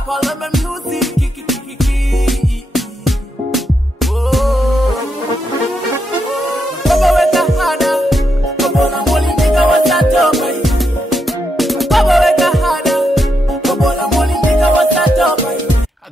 Apollo music,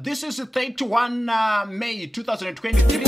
This is 31 uh, May 2023.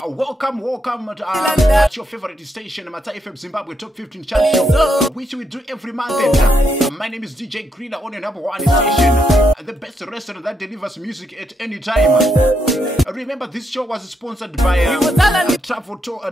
Uh, welcome, welcome to uh, your favorite station, Mata FM Zimbabwe Top 15 Chart Show, which we do every month. And, uh, my name is DJ Greener on your number one station, uh, the best restaurant that delivers music at any time. Uh, remember, this show was sponsored by uh, uh, Travel Tour. uh,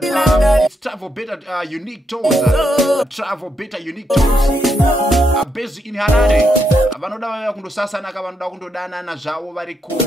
it's Travel Better uh, Unique Tours. Uh, Travel Better Unique Tours. Uh, based in Harare. Vanoda vauya kundosasanaka vanoda kundodanana zvavo vari ku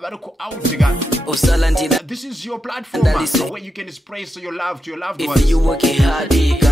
vari kuautika usala ndida this is your platform where you can express your love to your loved if ones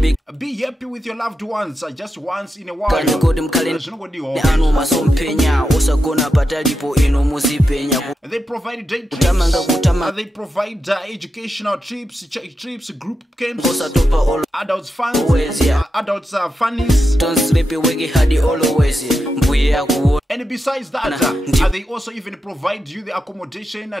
be happy with your loved ones uh, just once in a while. Kani kodi mkale- Uh, zvinongodiwa ne ano masompenya usagona patalipo ino muzipenya. They provide day trips. Uh, they provide uh, educational trips ch- trips group camps. All adults funds Always, yeah. uh, adults uh, funnies. Don't sleep work hard always mbuye yakuona and besides that uh, uh, they also even provide you the accommodation uh,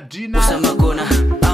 dinner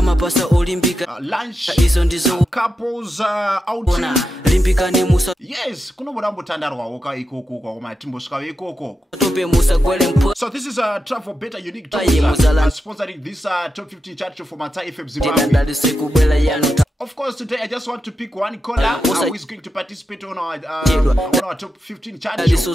amapasa olimpika. Uh, izo ndizo uh, limpika nemusa yes kunomborambotandarwawo ka ikoko kwakoma timbosvikawo ikoko. Tope musagwele mpo So this is a travel better unique Aye, uh, uh, sponsoring this uh, top 15 chart for Mata FM Zimbabwe. Of course, today I just want to pick one caller. Uh, Musa- who is going to participate on our uh, on our top 15 chart show.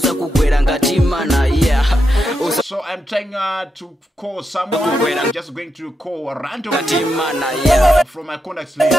So I'm trying uh, to call someone. I'm just going to call randomly ngatimana yeah from my contacts list.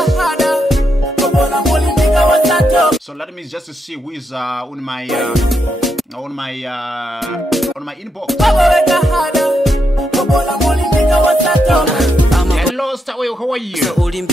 So let me just see who is uh, on my uh, on my uh, on my inbox. Hello, Starway. How are you? I'm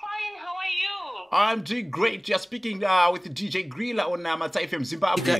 fine. How are you? I'm doing great. You're speaking uh, with DJ Grilla on uh, Matai FM Zimbabwe.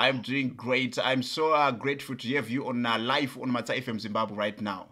I'm doing great. I'm so uh, grateful to have you on uh, live on Mata FM Zimbabwe right now.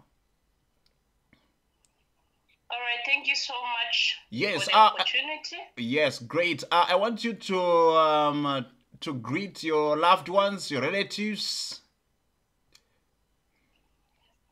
All right. Thank you so much Yes, for the uh, opportunity. Yes, great. Uh, I want you to um, to greet your loved ones, your relatives.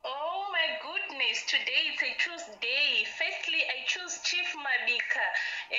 Oh my goodness, today it's a Tuesday. Firstly, I choose Chief Mabika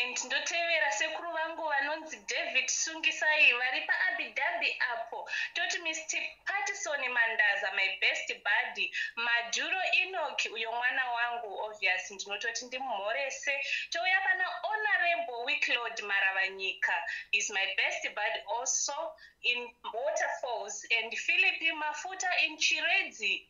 and ndotevera sekuru vangu vanonzi David Sungisai vari paAbu Dhabi apo. Toti Mr. Patterson Mandaza, my best buddy. Maduro Enoch, uyo mwana wangu obvious ndinototi ndimumhorese. Touya pana Honorable Wickload Maravanyika is my best buddy also in Waterfalls and Philip Mafuta in Chiredzi.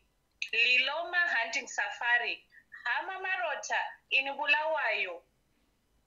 Liloma Hunting Safari, Hama Marota in Bulawayo.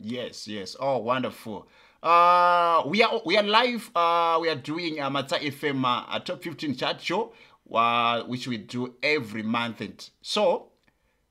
Yes, yes. Oh, wonderful. Uh, we are we are live. Uh, we are doing a Mata FM uh, a top 15 chart show, uh, which we do every month. And so,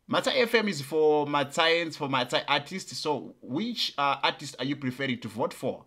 Mata FM is for Mataians, for Mata artists. So, which uh, artist are you preferring to vote for,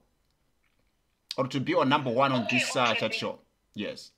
or to be on number one on Okay, this uh, okay. chart show? Yes.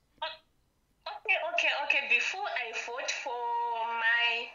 Okay, okay, okay. Before I vote for my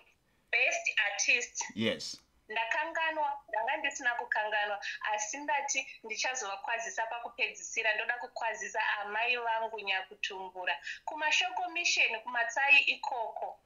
best artist, Yes. Ndakanganwa ndanga ndisina kukanganwa asi ndati ndichazovakwazisa pakupedzisira ndoda kukwazisa amai vangu nyakutumbura. Kumashoko mission kumatsai ikoko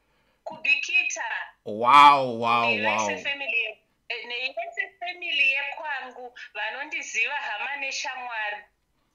kubikita. Wow, wow, neivese wow. family ye- eh, neivese family yekwangu vanondiziva hama neshamwari.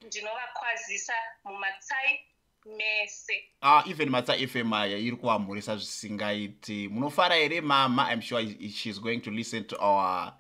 Ndinovakwazisa mumatsai mese uh, even mata fm aya iri kuamhurisa zvisingaiti munofara here mama i'm sure she's going to listen to our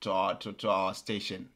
to our, to, to our station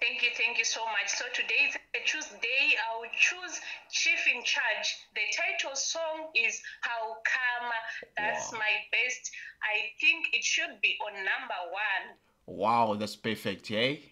Thank you, thank you so much. So today is a Tuesday. I will choose Chief in Charge. The title song is How Kama. That's Wow. my best. I think it should be on number one. wow that's perfect hey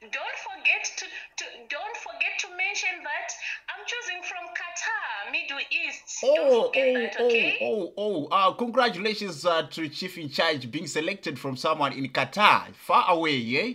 Don't forget to, to don't forget to mention that I'm choosing from Qatar, Middle East. don't oh forget oh that, oh okay? oh oh uh, congratulations uh, to chief in charge being selected from someone in qatar far away eh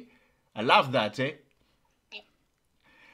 i love that eh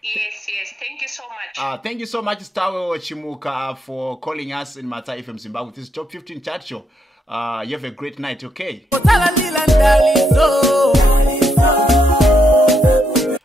Yes, yes. Thank you so much. Uh, thank you so much, Stawe Chimuka, uh, for calling us in Mata FM Zimbabwe. This is Top 15 Chat Show. uh, you have a great night okay Otalandila ndalizo.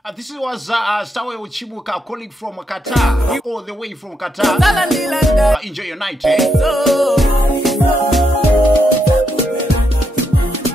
Uh, this was uh, uh, Stawe Uchibuka, a colleague from Qatar, all the way from Qatar. Uh, enjoy your night, eh?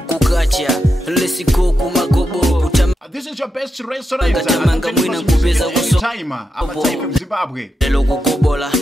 kukacha lesiko kumagobo kutamelo this is your best restaurant. Time. I'm a type of Zimbabwe.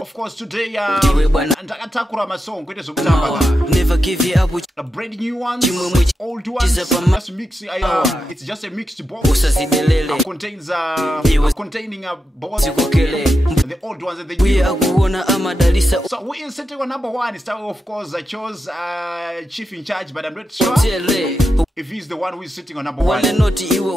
Of course, today uh, ndakatakura masong kwete mawa never give you up Uh, brand new ones, old ones, just mix. Uh, it's just a mixed box. Uh, contains uh, containing uh, both the old ones and the new. akuona amadalisa So we in sitting on number one. is of course, I chose uh, chief in charge, but I'm not sure if he's the one who is sitting on number one.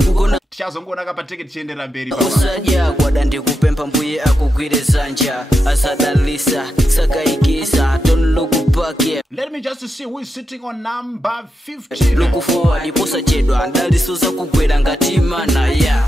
Ukugona tichazongoona kapateke tichiendera mberi papa. usadya gwada ndikupempha mbuye akugwire zanja asadalisa sakaikisa ton lukupakya Let me just see who is sitting on number 15. lukuforward posachedwa ndaliso zakugwera ngati mana ya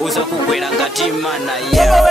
uzakugwera ngati mana ya.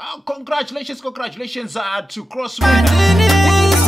Uh, congratulations, congratulations uh, to Crossman.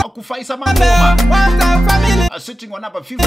Kufaisa mangoma. On number 15.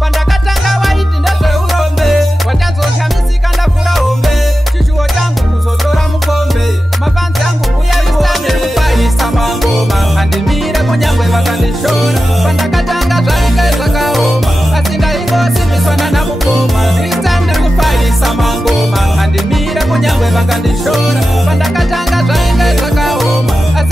pandakatanga waiti ndezveurombe wachazoshamitsika ndavhura hombe chishuwo changu kuzotora mukombe mafanzi angu uyaiwonekupaisa mangoma handimire kunyangwe vakandishora pandakatanga zvainge zvakaoma asi ndaingosimbiswana namukoma zista ndiri kupaisa mangoma handimire kunyangwe vakandishora pandakatanga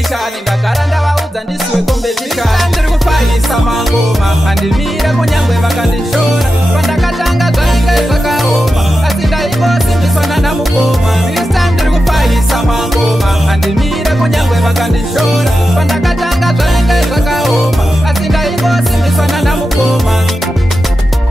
pamishani ndagara ndavaudza ndisiwe kombetishani ndiri kufaisa mangoma handimire kunyangwe vakandishora. Pandakatanga zvainge zvakaoma asi ndaingosimbiswana namukoma. Ndista ndiri kufaisa mangoma handimire kunyangwe vakandishora. Pandakatanga zvainge zvakaoma asi ndaingosimbiswana namukoma.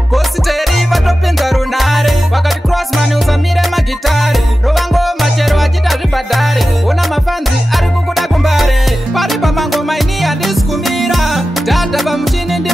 Gositeri vatopinza runhare. Vakati crossman usamire magitare. Rovangoma chero vachita zvibhadhare. Ona mafanzi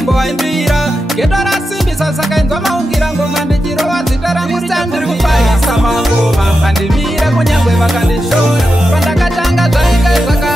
pamuchini ndimbovaimbira geto rasimbisa saka inzwa maungira ngoma ndichirova zita ranguisa ndiri kufaisa mangoma. Handimire kunyangwe vakandishora pandakatanga zvainge zvakaoma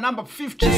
number 15.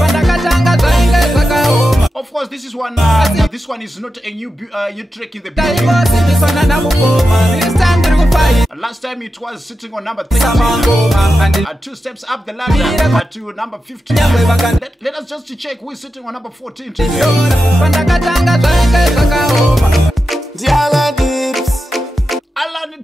pandakatanga zvainge zvakaoma Of course, this is one. Uh, this one is not a new uh, new trick in the building. ndaingosimbiswana namukoma ndista ndiri kufaisa Last time it was sitting on number 13. mangoma handi Uh, two steps up the ladder uh, to number 15. nyangwe vakandi Let, let us just check who is sitting on number 14 today.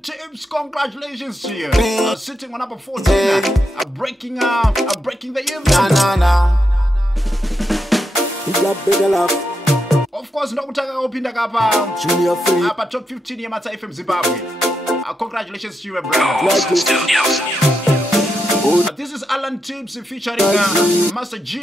Pandakatanga zvainge zvakaoma Diala dips. Alan Tips, congratulations to you. Uh, sitting on number 14. Uh, uh, breaking, uh, uh, breaking the evening. na na. Big up, big up. Of course, ndokutaka kupinda kapa apa top 15 yemata fm zimbabwe uh, congratulations to you brother uh, this is alan tips featuring uh, master g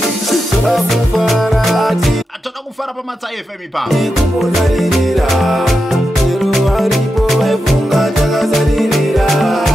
Turakufarati. toda kufara pamata fm ipapo Rosalina.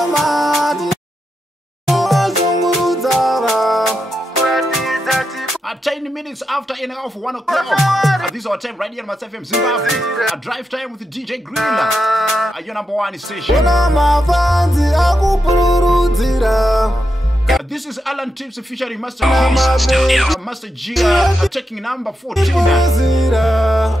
Number one station. Mavanzi akupururudzira Uh, this is Alan Tips featuring Master G. Uh, Master G uh, taking number 14. Uh, zira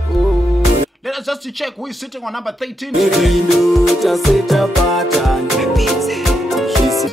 let us just check who is sitting on number 13. ino tasetapatana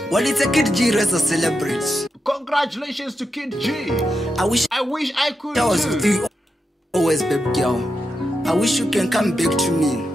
Well, it's a Kid G Reza celebrate. Congratulations to Kid G. I wish I wish I could. I was with you always, baby girl. I wish you can come back to me.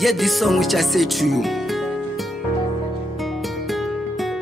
Hear this song which I say to you.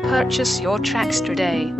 Purchase your tracks today.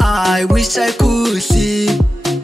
I wish I could see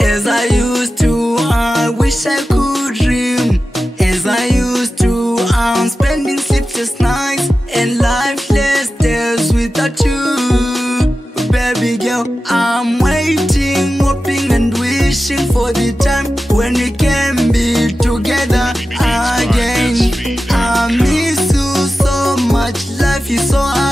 as I used to. I wish I could dream as I used to. I'm spending sleepless nights and lifeless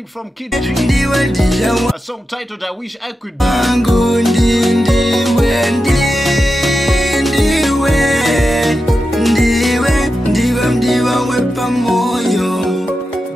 coming from Kid A song titled I Wish I Could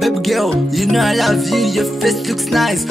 baby girl you know i love you your face looks nice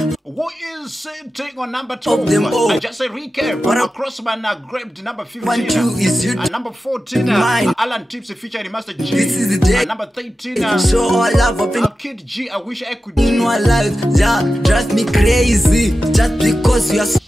sitting on number Of them 12? all. Uh, just a recap. What Uh. Crossman uh, grabbed number 15. One, two is you. Uh, number 14, uh, Alan Tips featuring Master G. This is the day. Uh, number 13, uh, show all love up in uh, Kid G. I Wish I Could in Be. my life yeah drives me crazy just because you are so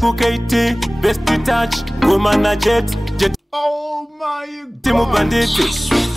Bukate, best to touch, woman a jet, jet Oh my timu god. banditi.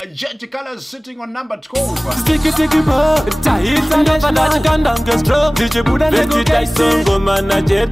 Uh, Jet Colors sitting on number 12. Sticky sticky bo, tight and never that kanda ngestro. DJ Buda nego Tyson, woman a jet.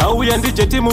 Auya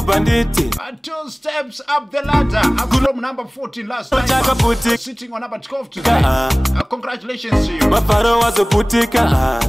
banditi. Uh, two steps up the ladder. Up from number 14 last time. Chaka puti. Sitting on number 12 today. Uh, congratulations to you. Mafaro wazoputika. ah.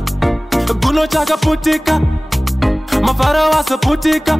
Guno chakaputika. Mafaro wazoputika.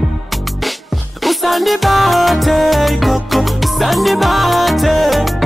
Usandibate ikoko, usandibate.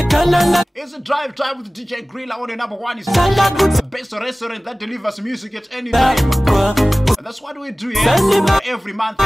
It's a drive time with DJ Grilla on the number one. Tanda the best restaurant that delivers music at any time. And that's what we do here Sandiba- every month.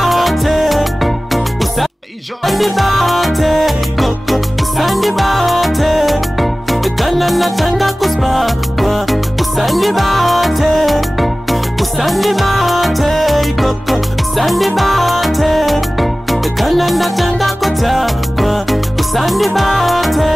Enjoy. usandibate koko usandibate kana natanga kusmakwa usandibate kutakwa usandibate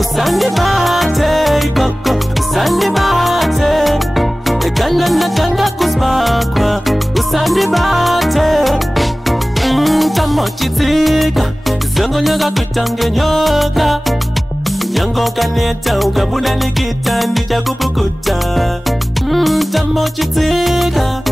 usandibate koko usandibate kana natanga kusmakwa usandibate tamochitsika zongonyaka kuitange nyoka nyangoka neta ukabuda nikita ndichakupukuta Mm, tamochitsika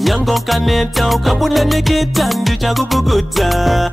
tamochitsika nyangoka neta ukabuda nikita ndichakupukuta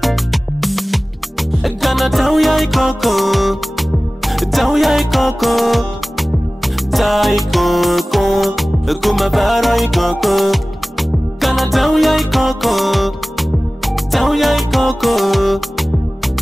kana tauya ikoko tauya ikoko taikoko kumavara ikoko kana tauya ikoko tauya ikoko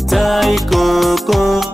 taikoko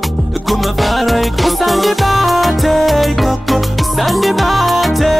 kumavara ikoko. Usandibate ikoko usandibate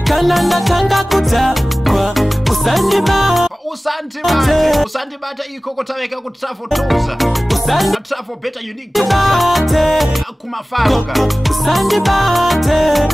kana natanga kutakwa usandibate usandibate usandibate ikoko taveka kuti tafotoza trafo better unique toza usandibate.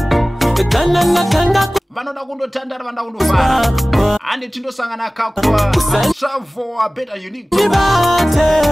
Kana natanga vanoda kundotandara vanoda kundofara. Handi tindosangana kakwa. Travo beta unique ndibate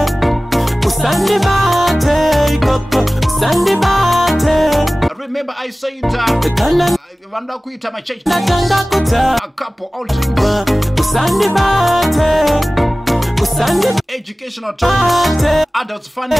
usandibate ikoko. Usandibate remember i said uh, vanoda kuita machechi educational adults fun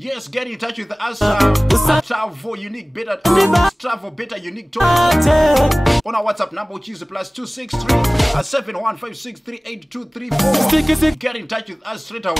yes get in touch with us uh, travel unique beta uh, travel beta unique talk on our whatsapp number which is plus 263 uh, 7156382234 Sticky sick get in touch with us straight away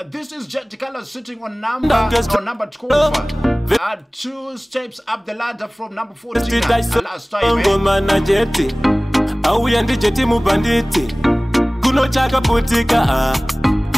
Uh, this is Jet Color sitting on number on number 12. Uh, two steps up the ladder from number 14 uh, last time. Eh? auya ndi jeti mubhanditi kuno chakaputika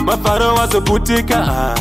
mafaro wazoputika.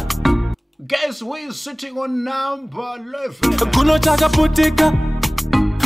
Guess who is sitting on number 11? kuno chakaputika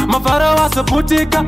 mafaro wazoputika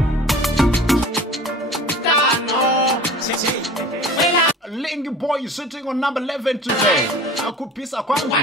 Lingy Boy is sitting on number 11 today. Akupisa kwangu.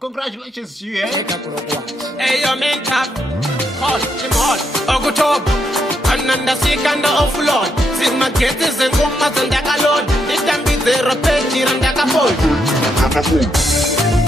Congratulations to you, eh? eyo mentab hol imhol okutoba anandasikanda ofulon zimageti zengoma zendakalon itambizero pejira ndakafol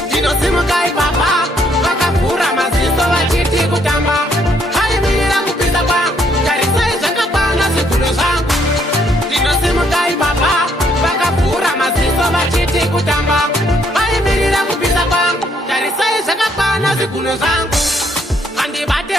ndinosimukai papa vakavhura maziso vachiti kutamba aimirira kupisa kwangu tarisai zvakakwana zviguno zvangu. Ndinosimukai papa vakavhura maziso vachiti kutamba aimirira kupisa kwangu tarisai zvakakwana zviguno zvangu. Handibate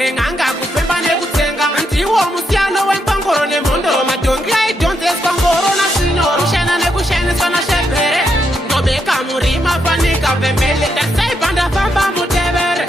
mushoka ilevhore ng'anga kufemba nekutsenga ndiwo musiyano wempangoro nemhondoro madhongi aidhonzeswa ngoro nasvino. Kushana nekushaniswa nashebhere ndobeka murima fanika pembele tarisai ndafamba mutevere.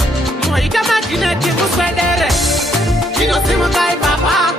Moita magineti muswedere ndinosimukai papa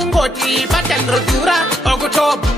kungoti patandrodhura okutoba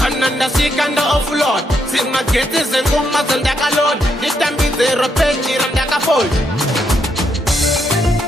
kana ndasvika ndaofulod zimageti zengoma dzandakalod nditambidzero peji randakafold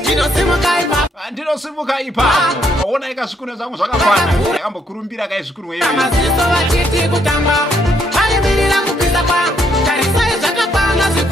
ndinosimukai papa Uh, ndinosimuka ipapo ona ika zvikunwe zvangu zvakakwana. Ndakambokurumbira kai zvikunwe ivi maziso vachiti kutamba vaimirira kupisa kwangu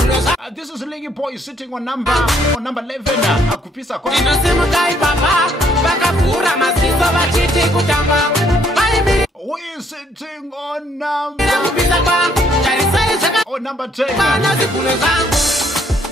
Uh, this is Lingy Boy sitting on number on number 11 uh, akupisa kwangu ndinosimukai papa vakavhura maziso vachiti kutamba. Vaimirira Who is sitting on number kupisa kwangu tarisai zvakakwana on number 10 zviguno zvangu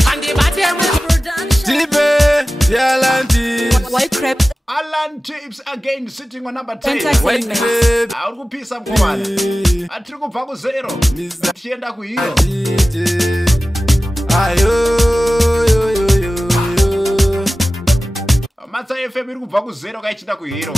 handibate mwe tipe yalanti Alan Tips again sitting on number Contact 10 white Mix. grape Ah, uri kupisa mukomana Ah, tiri kubva kuzero tichienda kuhiro ite ayoyoyoyoyo matsa fm iri kubva kuzero kaichienda kuhiro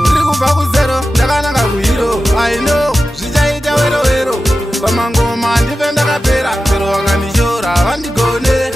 ndiri kubva kuzero ndakananga kuhiro aino zvichaita werowero pamangoma ndive ndakapera pero vanganishora vandigone.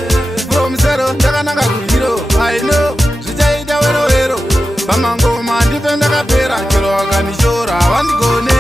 From zero ndakananga kuhiro aino zvichaita werowero pamangoma ndive ndakapera pero vanganishora vandigone.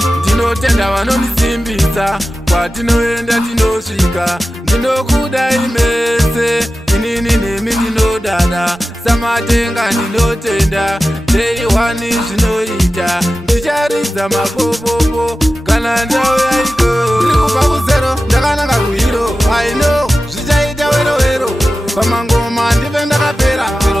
Ndinotenda vanondisimbisa kwatinoenda tinosvika ndinokudai mese inini nemi ndinodada samatenga ndinotenda. Dei wani zvinoita ndicharidza mapopopo. Kana ndau yaiko? Ndiri kubva kuzero ndakananga kuhiro. Aino zvichaita werowero pamangoma ndive ndakapera pero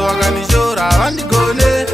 vakanishora vandigone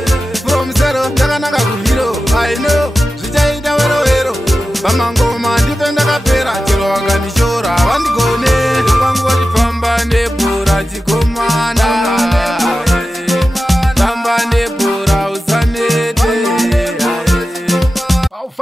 from zero ndakananga kuhiro. Aino zvichaita werowero pamangoma ndive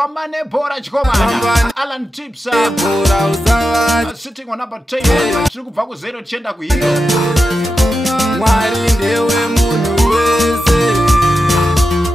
aufamba nebhora chikomana Famba alan tips. Nebhora usavati sitting on number 10 tiri kubva kuzero tichienda kuhiro mwari ndewe munhu wese.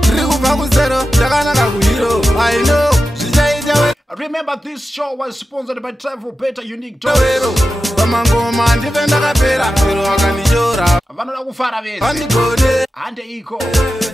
Ndiri kubva kuzero ndakananga kuhiro. Aino zvichaita we Remember, this show was sponsored by Travel Better Unique Tours. wero pamangoma ndive ndakapera pero wakandishora Vanoda kufara vese. vandigone Hande iko.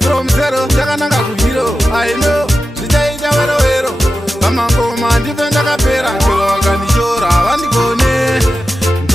from zero ndakananga kuhiro. Aino zvichaita wero wero. Pamangoma ndive ndakapera pero wakandishora vandigone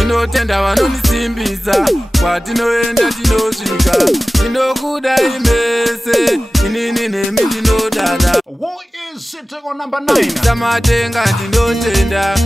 ndinotenda vanondisimbisa kwatinoenda tinosvika ndinokudai mese inini nemi ndinodada Who is sitting on number nine? tamatenga ndinotenda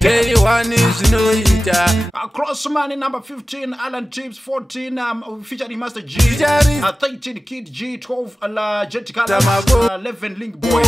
dei wani zvinoita Crossman number 15, Alan Tips 14, um, featuring Master G. Uh, 13, Kid G. 12, uh, Jet Colors. Uh, 11, Link Boy.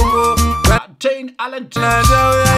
Bongo. Uh, 10, Alan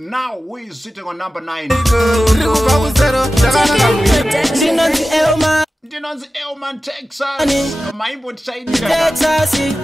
Now, is sitting on number 9? uri kubva kusero ndakananga kuhiro ndinonzi elma Ndinonzi Elman Texas. Maimbo China. texasi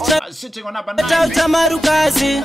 Uh, sitting on number 9. tauta marukazi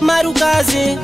marukazi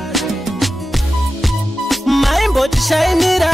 maimbotishayimira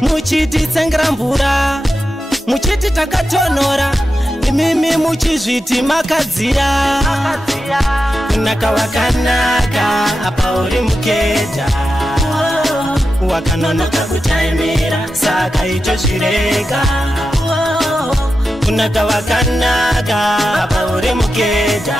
muchititsengera mvura muchiti takatonhora imimi muchizviti makadzira kunaka wakanaka apa uri muketa wakanonoka kutayimira saka itozvireka kunaka wakanaka apa uri muketa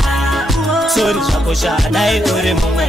sori zvako shanai uri mumwe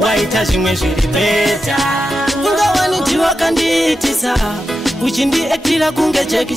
waita zvimwe zviri beta. Ungawani wakandiitisa uchindiekitira kunge jeki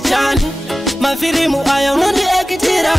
mafirimu aya unondiekitira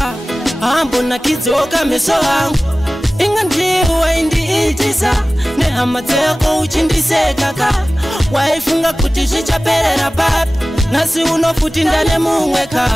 hambonakidzoka meso angu inga ndiwo waindiitisa nehama dzeko uchindisekaka waifunga kuti zvichaperera papi nhasi unofuti ndane mumweka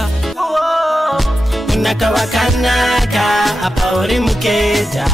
kunaka wakanaka apa uri muketa.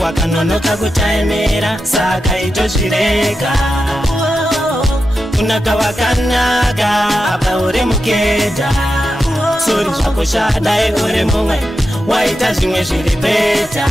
Wakanonoka kutayimira saka itozvireka kunaka wakanaka apa uri muketa sori zvako shadai uri mumwe waita zvimwe zviri beta.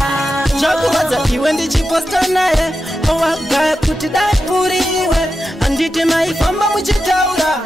Zvakurwadza iwe ndichiposta naye owagaya kuti dai uri iwe handiti maifamba muchitaura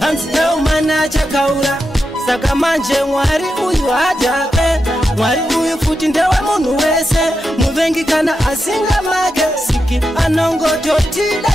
hanzi eumana achakaura saka manje mwari uyu hadhape mwari uyu futi ndewe munhu wese. Muvengi kana asinga make siki anongototida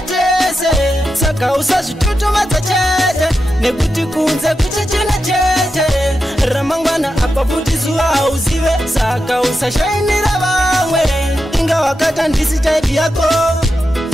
tese saka usazvitutumadza chete nekuti kunze kuchichina chete. Ramangwana apa futi zuva hauzive saka usashainira vamwe. Inga wakata ndisi taipi yako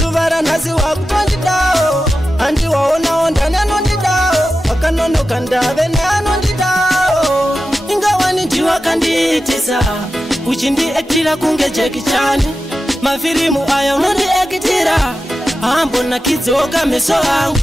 zuva ranhasi wakutondidawo. Handi waonawo ndani anondidawo wakanonoka ndave neanondidawo ingawani ndiwakandiitisa uchindiekitira kunge jeki chani mafirimu aya unondiekitira hambonakidzoka meso angu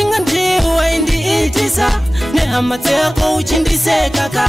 inga ndiwo waindiitisa nehama dzeko uchindisekaka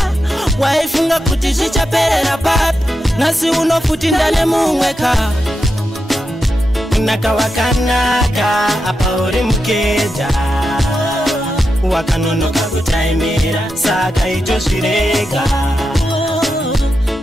waifunga kuti zvichaperera papi nhasi unofuti ndane mumweka kunaka wakanaka apa uri muketa wakanonoka kutayimira saka itozvireka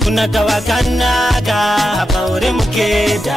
kunaka wakanaka apa uri muketa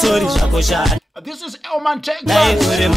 sori zvako shani This is Elman Texas.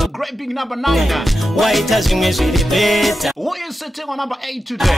mu- Grabbing number 9. waita zvimwe zviri beta Who is sitting on number 8 today?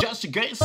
Just guess.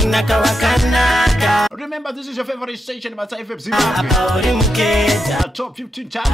kunaka wakanaka Remember, this is your favorite station, Mata FM Zimbabwe. apa uri muketa top 15 chart.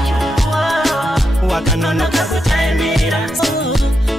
wakanonoka kutayimira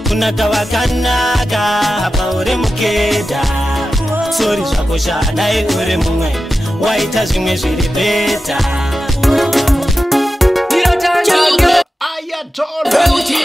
kunaka wakanaka apa uri muketa sori zvako shadai uri mumwe. Waita zvimwe zviri beta.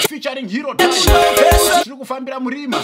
Featuring Hero. Tiri kufambira murima.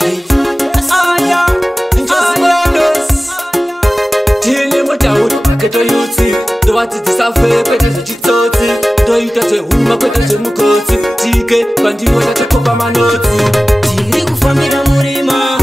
tine mutauri paketoyutsi ndovadzidzisa fe kwete zvechitsotsi ndoita zvehuma kwete zvemukotsi. Tike kwandiwo tatokopa manotsi tiri kufambira murima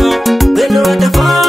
pendo watafamba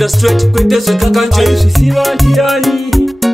kuita straight kwete zvekakanje. Aizvisiva ndiani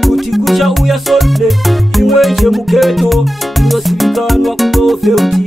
kuti kuchauya solplate imwe nje muketo inozivikanwa kuloveuti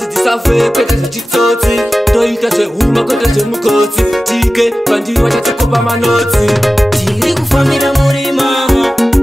tovadzidzisa fe kwete zvechitsotsi toita zvehuma kwete zvemukotsi tike pandiwa tatakopa manotsi. Tiri kufambira murima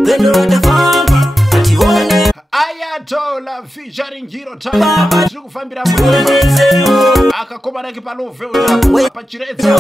vendo vatafamba atione ayatola featuring hero time tiri kufambira murima akakomanake paloveuta pachiredza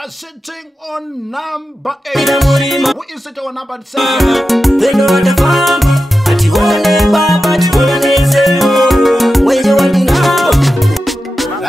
are sitting on number 8 who is sitting on number 7 vendo vatafamba atione baba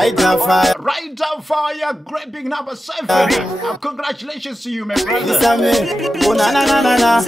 Right on fire. Right on fire, grabbing number seven. Uh, congratulations to you, my brother. Oh, na, na, na, na, na.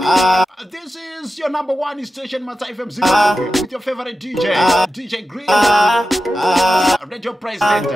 Uh, this is your number one station, Mata FM Zimbabwe, with your favorite DJ, DJ Green, uh, Radio President.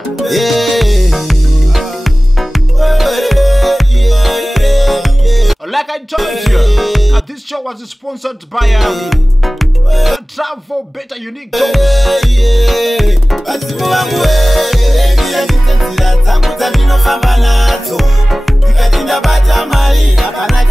Like I told you, uh, this show was sponsored by um, uh, Travel Better Unique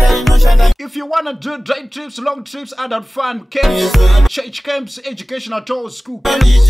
chainoshanda If you want to do day trips, long trips, adult fun, camps, church camps, educational tours, school camps,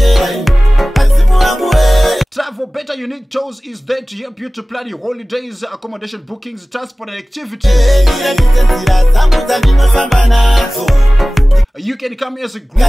Travel Better Unique Tours is there to help you to plan your holidays, accommodation bookings, transport, activities. nzira dzangu dzandinofamba nadzo You can come as a group,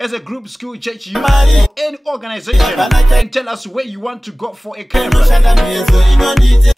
as a group, school, church, youth, or any organization, and tell us where you want to go for a camp.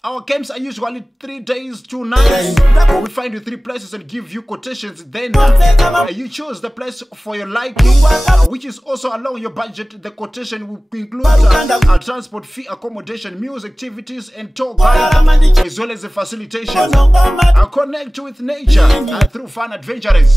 Our camps are usually three days, two nights. We find you three places and give you quotations. Then uh, you choose the place for your liking, uh, which is also along your budget. The quotation will include uh, a transport fee, accommodation, meals, activities, and tour guide, as well as the facilitation. Uh, connect with nature uh, through fun adventures.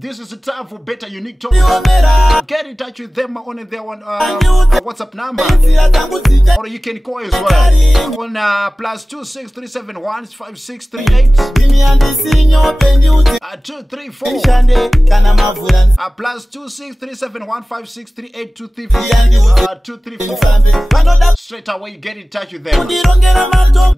This is the time for better unique talk. Get in touch with them on their one, uh, WhatsApp number, or you can call as well on uh, plus two six three seven one five six three eight. Uh, two three four. Uh, plus two six three seven one five six three eight two three four. Uh, two three four. Straight away, get in touch with them.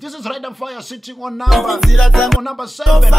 This is Rider Fire sitting on number on number seven.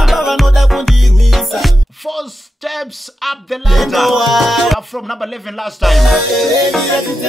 Four steps up the ladder. Uh, from number 11 last time.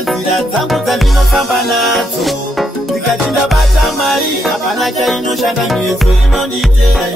nzira dzangu dzandinofamba nadzo. Ndikati ndabata mari hapana chainoshanda miedzo inonditera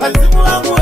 vadzimu vangu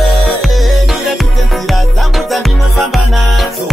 ndiratidze nzira dzangu dzandinofamba nadzo.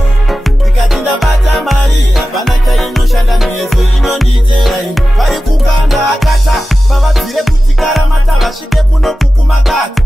Ndikati ndabata mari hapana chainoshanda miedzo inonditera vari kukanda akata pavabvire kuti karamata vasvike kuno kukumakata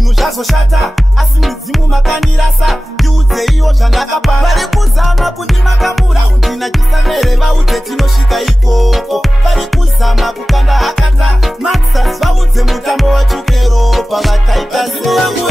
zvinhu zvazoshata asi midzimu makandirasa ndiudzeiwo zvandakapara vari kuzama kundimakamura undina chisamere vaudze tinosvika ikoko. Vari kuzama kukanda hakata maxas vaudze mutambo wachukeropa vataita sevangu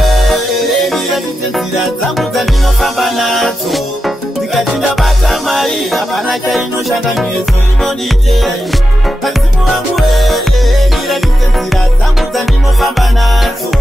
ndiratidze nzira dzangu dzandinofamba nadzo. Ndikati ndabata mari hapana chainoshanda miedzo inonditera vadzimu vangu ndiratidze nzira dzangu dzandinofamba nadzo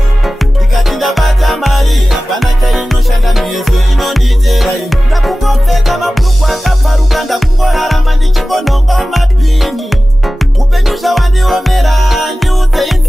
ndikati ndabata mari hapana chainoshanda miedzo inonditera ndakungopfeka mabhuku akabvaruka ndakungorarama ndichimbonhonga mapini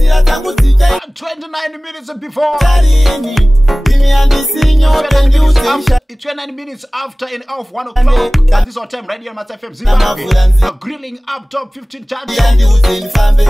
nzira dzangu dzichai 29 minutes before. tarini ini handisi nyote ndiudzei It's 29 minutes after and off 1 o'clock. And this time right here on Master FM Zimbabwe. Uh, grilling up top 15 charts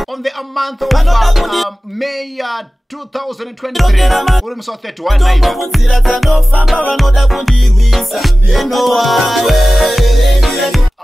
on the month of uh, um, May uh, 2023. Uri musi wa 31 na tombo munzira dzanofamba vanoda kundirwisa meno wayo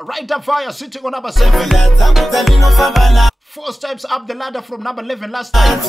Right up fire sitting on number 7. dzangu dzandinofamba na Four steps up the ladder from number 11 last time.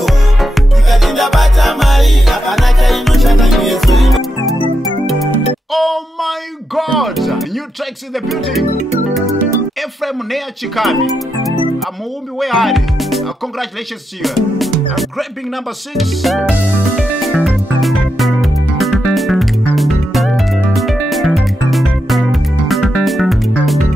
Oh my God! New tracks in the building. Ephraim Nea Chikami, a muumbi wehari. Uh, congratulations to you. Uh, grabbing number six.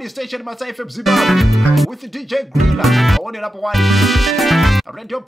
1 station masai fm zimbabwe. With dj griller aonerapo 1 radio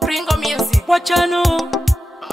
pringo music. Wachano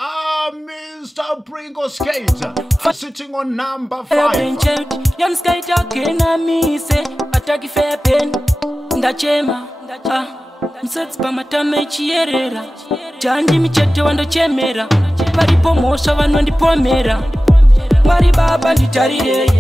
Ah, Mr. Pringo Skater. Sitting on number 5 Yon skater kena mise atakife pen ndachema ah, msetsi pamatama ichiyerera. Chandi michete wandochemera varipo mhosva vanondipomera mwari baba nditarirei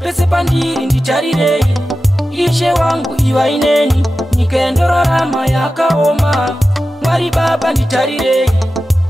pese pandiri nditarirei ishe wangu ivaineni nyika yandorarama yakaoma. Mwari baba nditarirei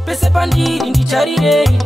pese pandiri nditarirei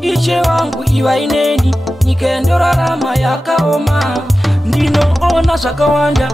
ishe wangu ivaineni nyika yandorarama yakaoma. Ndinoona zvakawanda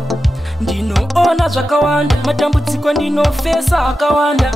ndinoona zvakawanda. Matambudziko ndinofesa akawanda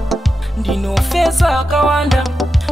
ndinofesa akawanda.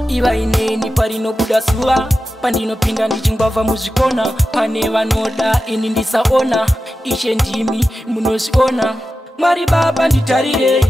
Ivaineni parinobuda zuva pandinopinda ndichingwavha muzvikona. Pane vanoda ini ndisaona ishe ndimi munozviona. Mwari baba nditarirei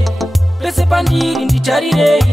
pese pandiri nditarirei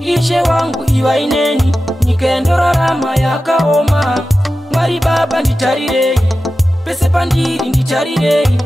ishe wangu ivaineni nyika yandorarama yakaoma. Mwari baba nditarirei pese pandiri nditarirei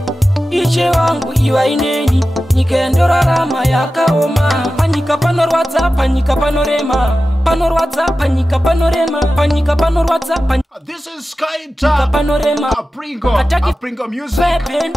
ishe wangu ivaineni nyika yandorarama yakaoma panyika panorwadza panyika panorema panorwadza panyika panorema panyika panorwadza panyika This is Skytop. panorema A Pringle. A Pringle music. Weapon.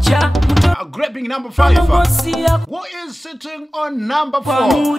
ja Uh, grabbing number five. Who is sitting on number four?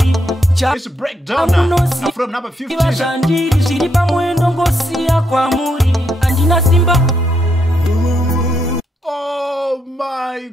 ja It's breakdown uh, from number 15. iva zvandiri zviri pamwendo ngosiya kwamuri handina simba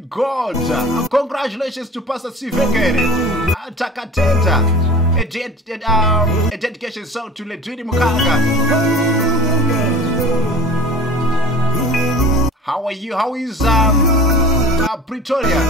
God! Congratulations to Pastor Sivengere. Takateta. A, de- a, um, a dedication song to Ledwini Mukanga. How are you? How is um, uh, Pretoria?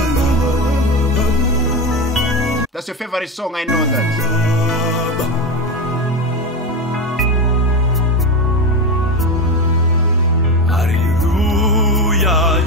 That's your favorite song, I know that.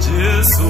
Jesu.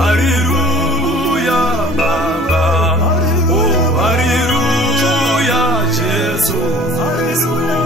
Haleluya Baba. Oh haleluya Jesu.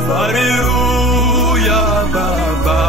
Haleluya Baba.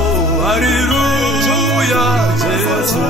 Oh haleluya Jesu.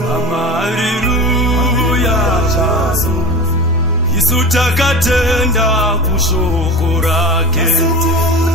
Kama haleluya Jesu. Isu takatenda kushoko rake.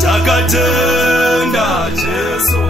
Takatenda Jesu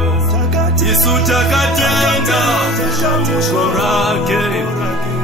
Isu takatenda. Kushoko rake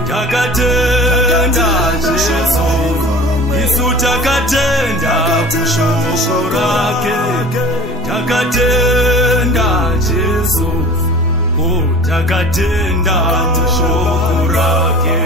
takatenda. Jesu Isu takatenda. Kushoko rake takatenda. Jesu Oh takatenda. Kushoko rake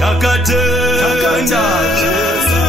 takatenda. Jesu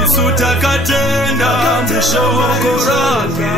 Yesu takatenda. Mushoko rake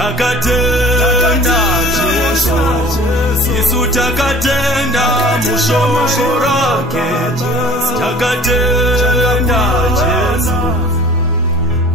takatenda Jesu. Yesu takatenda mushoko rake. Takatenda Jesu.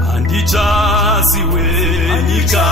Handichazi wenyika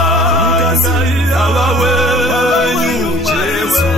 ava wenyu Jesu.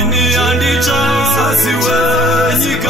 Ini handichazi wenyika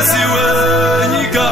handichazi wenyika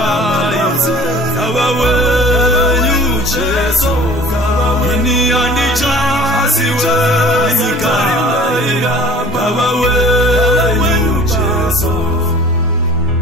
ava wenyu Jesu. Ini handichazi wenyika ava wenyu Jesu.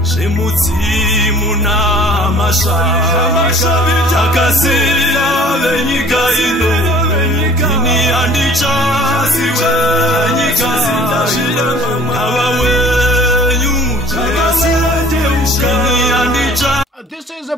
Zvemudzimu namasvasha takasiya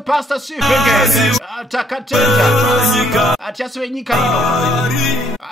Pastor Sivenge. Takatenda. Atiasi wenyika ino.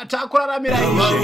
Takuraramira ishe.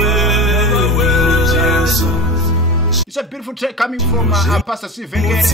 It's a beautiful track coming from uh, uh, Pastor Sivenge.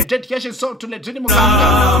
A dedication song to Ledwini Muganga.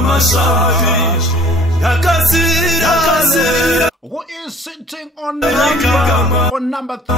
Who is sitting on number, on number three?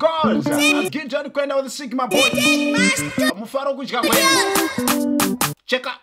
God! Gideon kwenda with Sigma boy. Mufaro kudya kwenu. Cheka.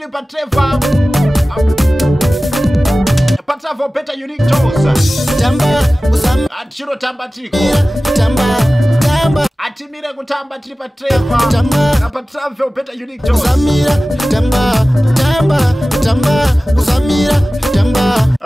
Tiri patreva. Patreva better unique toes. Tichirotamba tiriko. Tamba tamba. Atimire kutamba tiri patreva. Better unique toes.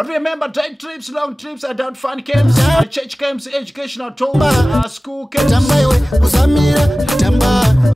Remember, day trips, long trips, adult fun camps, uh, church camps, educational tours, uh, school camps.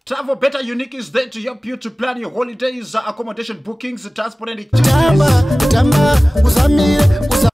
Travel Better Unique is there to help you to plan your holidays, uh, accommodation bookings, transport and activities.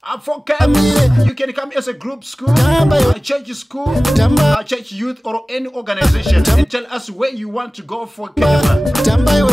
Uh, for camp, you can come as a group school, a church school, a church youth, or any organization. And tell us where you want to go for camp.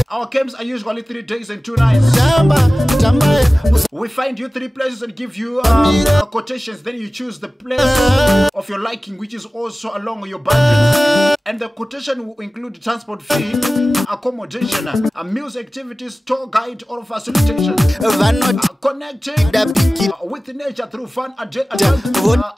Our camps are usually three days and two nights. We find you three places and give you uh, quotations. Then you choose the place of your liking, which is also along your budget. And the quotation will include transport fee, accommodation, uh, music activities, tour guide, or facilitation. Uh, connecting uh, with nature through fun ad- ad-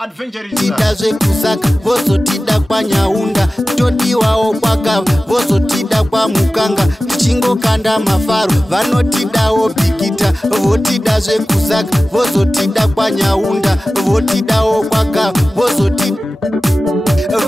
adventurism. tida zvekusaka vozotida kwanyaunda todiwawo kwagava vozotida kwamukanga tichingokanda mafaro vanotidawo bhikita votida zvekusaka vozotida kwanyaunda votidawo kwagava vozotida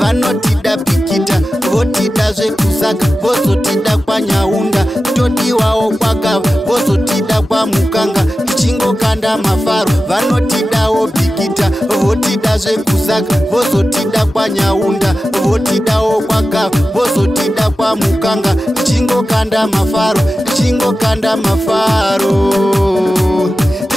vanotida bhikita votida zvekusaka vozotida kwanyaunda todiwawo kwagava vozotida kwamukanga tichingokanda mafaro vanotidawo bhikita votida zvekusaka vozotida kwanyaunda votidawo kwagava vozotida kwamukanga tichingokanda mafaro tichingokanda mafaro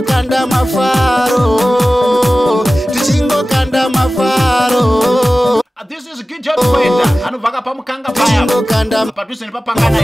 tichingokanda mafaro tichingokanda mafaro. Uh, This is Gideon Kwenda anobva kapamukanga paya. Padhuze nepapangana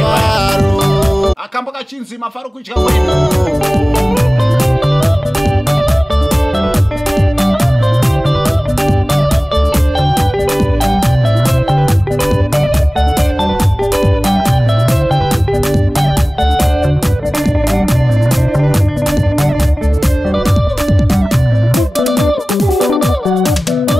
akambo kachinzi mafaro kudya kwenda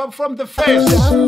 second number from the first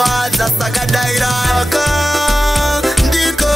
svika zvichirwadza saka dairaka. Ndiko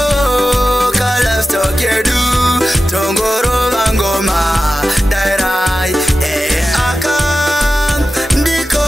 kalafstok yedu tongorova ngoma dairai eh, aka. Ndiko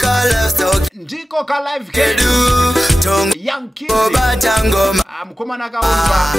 kalafstok ndiko kalive kedu Young Kid. obata ngoma. Ah, mukomana akaumba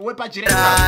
wepachirema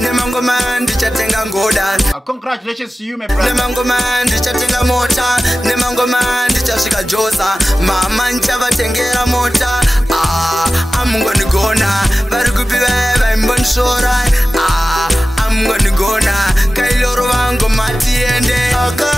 nemangoma ndichatenga ngoda. Congratulations to you my brother. Nemangoma ndichatenga mota. Nemangoma ndichasvika josa. Mama ndichavatengera mota. Ah, amungondigona vari kupi vaye vaimbondishora Ah, amungondigona kailoro vangoma tiende. Aka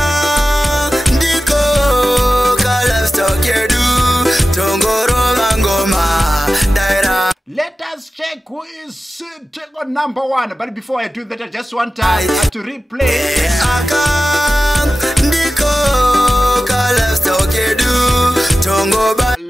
Let us check who is sitting on number one. But before I do that, I just want to replay. have to replay.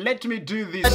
Let me do this.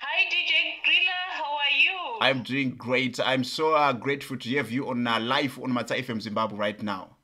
Hi DJ Grilla, how are you? I'm doing great. I'm so uh, grateful to have you on uh, live on Mata FM Zimbabwe right now.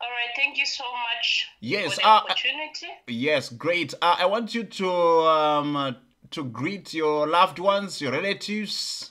All right, thank you so much Yes, uh, opportunity. Yes, great. Uh, I want you to um, uh, to greet your loved ones, your relatives.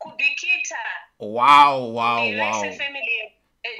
Kubikita Wow, wow, wow.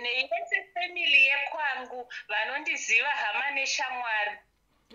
nevese family yekwangu vanondiziva hama neshamwari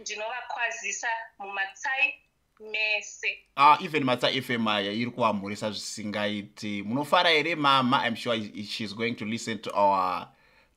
ndinovakwazisa mumatsai mese Uh, even Mata FM aya iri kuamhurisa zvisingaiti. Munofara here mama? I'm sure she's going to listen to our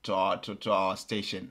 to our to, to our station.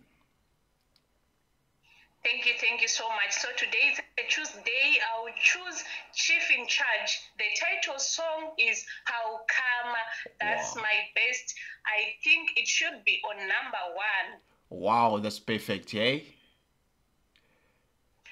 Thank you, thank you so much. So today is a Tuesday. I will choose Chief in Charge. The title song is How Come. That's my best. I think it should be on number one. Wow, that's perfect, eh?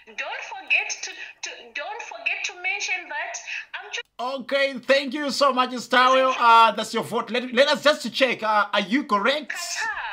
Don't forget to, to don't forget to mention that I'm choosing Okay, thank you so much, Stario. Uh, that's your vote. Let, let us just check. Uh, are you correct? midway.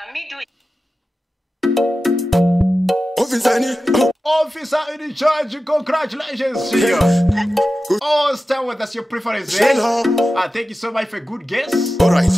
Officer in charge, congratulations to you. Oh, Stario, that's your preference. Eh? Uh, thank you so much for a good guess. All right.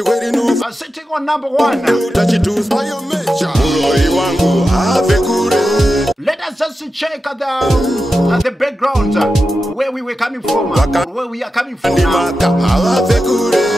Waiting off. Uh, sitting on number one. To my major. Uroi wangu ave kure. Let us just check the, at the background uh, where we were coming from, uh, where we are coming from. now.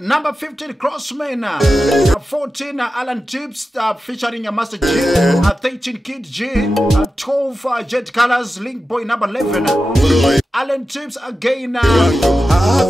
Number 15, Crossman. Uh, 14, uh, Alan Tips uh, featuring uh, Master G. Uh, 13, Kid G. Uh, 12, uh, Jet Colors, Link Boy. Number 11, uh, Alan Tips again. Uh,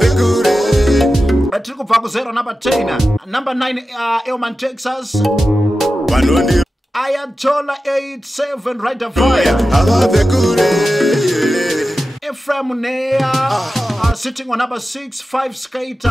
tiri kubva kuzero number 10 uh, number 9 uh, elman texas. Ayatola 87 rider fire Ephraim Nea, uh, sitting on number 6, 5 skater.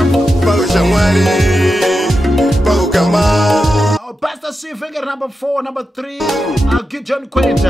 Uh, Pastor C finger number 4, number 3, uh, Gideon Quinta.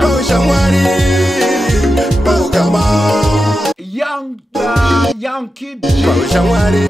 Young, uh, young kid,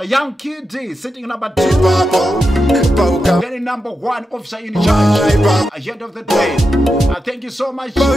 young kid D, sitting number 2. Getting number 1, officer in charge. Ahead of the day. Uh, thank you so much. Uh,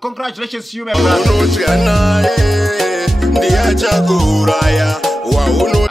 congratulations, you, my brother.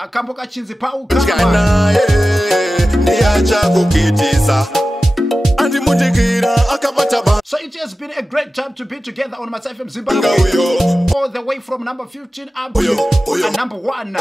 Akambo kachinzi pauka naye ndiyachakukitisa andimundikira akabata ba So it has been a great time to be together on Matsai FM Zimbabwe. All the way from number 15 up to uh, number 1.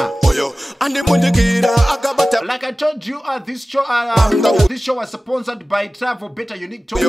andimundikira akabata Like I told you, uh, this show uh, this show was sponsored by Travel Better Unique Tours.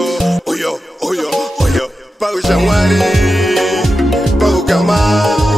oyo oyo oyo paushamwari paukama Uh,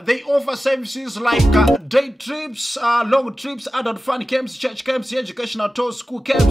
They offer services like uh, day trips, uh, long trips, adult fun camps, church camps, educational tours, school camps.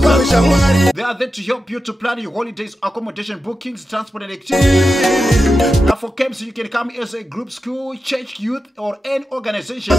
They are there to help you to plan your holidays, accommodation bookings, transport and activities. Now for camps, you can come as a group, school, church, youth, or any organization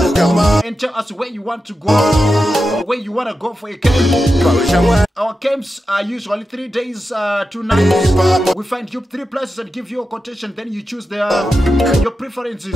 and tell us where you want to go or where you want to go for a camp. Our camps are usually three days, uh, two nights. We find you three places and give you a quotation. Then you choose the, your preferences.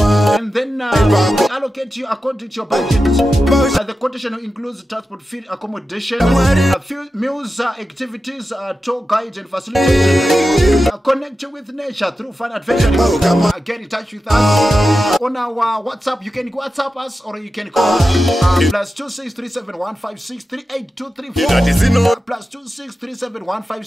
And then uh, we allocate you according to your budget. Uh, the quotation includes transport, feed, accommodation, uh, few meals, uh, activities, uh, tour guides, and facilitation. Uh, connect you with nature through fun adventures. Uh, get in touch with us on our WhatsApp. You can WhatsApp us or you can call uh, plus two six three seven one five six three eight two three four. Uh, plus two six three seven one five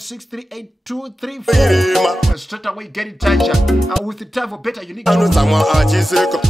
six three eight two three four. Uh, straight away, get in touch uh, with the travel better unique. achiseko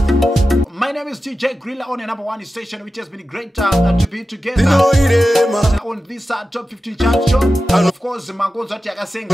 My name is DJ Grilla on the number one station, which has been great uh, to be together. On this uh, top 15 chart show. And of course, Mangonzo Tiagasenga.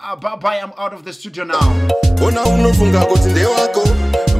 Uh, bye bye, I'm out of the studio now. ona unofunga kuti ndewako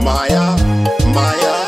maya maya.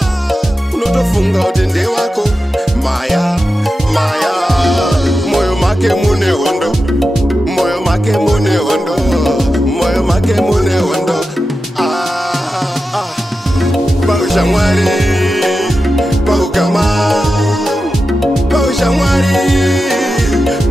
Unotofunga kuti ndewako maya maya. Moyo make mune hondo. Moyo make mune hondo. Moyo make mune hondo paushamwari paukama paushamwari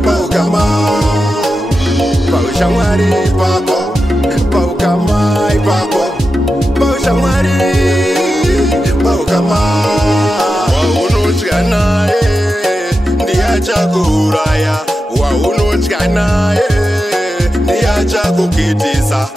paukama paushamwari pako paukamai pako paushamwari paukama waunotya naye ndiyachakuuraya waunotya naye ndiyachakukitisa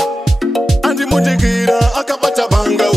andimundikira akabata banga